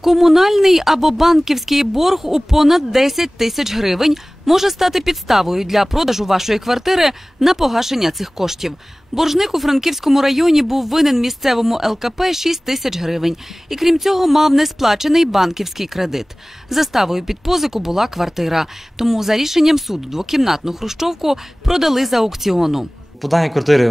Комунальний або банківський борг у понад 10 тисяч гривень може стати підставою для продажу вашої квартири на погашення цих коштів. Боржник у Франківському районі був винен місцевому ЛКП 6 тисяч гривень. І крім цього, мав несплачений банківський кредит. Заставою під позику була квартира. Тому за рішенням суду двокімнатну хрущовку продали за аукціону. По даній квартирі у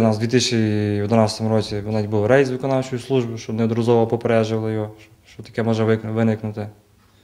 нас у 2011 році навіть був рейс виконавчої служби, що неодноразово попереджували його, що таке може виникнути.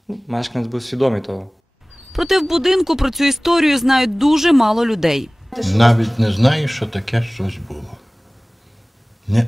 Ну, Мешканець був свідомий того. Проте в будинку про цю історію знають дуже мало людей. Навіть не знаю, що таке щось було. Ні,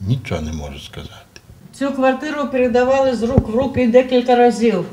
нічого не можу сказати. Цю квартиру передавали з рук в руки декілька разів.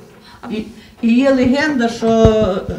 І, і є легенда, що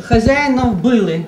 хазяїна вбили.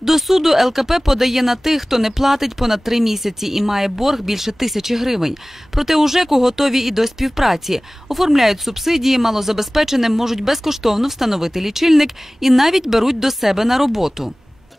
До суду ЛКП подає на тих, хто не платить понад три місяці і має борг більше тисячі гривень. Проте у ЖЕКу готові і до співпраці. Оформляють субсидії, малозабезпеченим можуть безкоштовно встановити лічильник і навіть беруть до себе на роботу.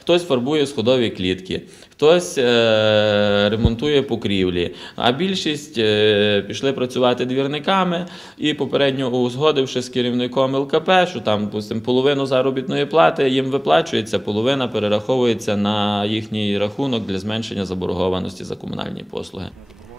Хтось фарбує сходові клітки, хтось е- ремонтує покрівлі, а більшість е- пішли працювати двірниками і попередньо узгодивши з керівником ЛКП, що там допустим, половину заробітної плати їм виплачується, половина перераховується на їхній рахунок для зменшення заборгованості за комунальні послуги.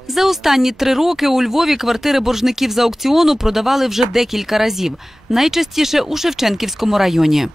За останні три роки у Львові квартири боржників з аукціону продавали вже декілька разів, найчастіше у Шевченківському районі.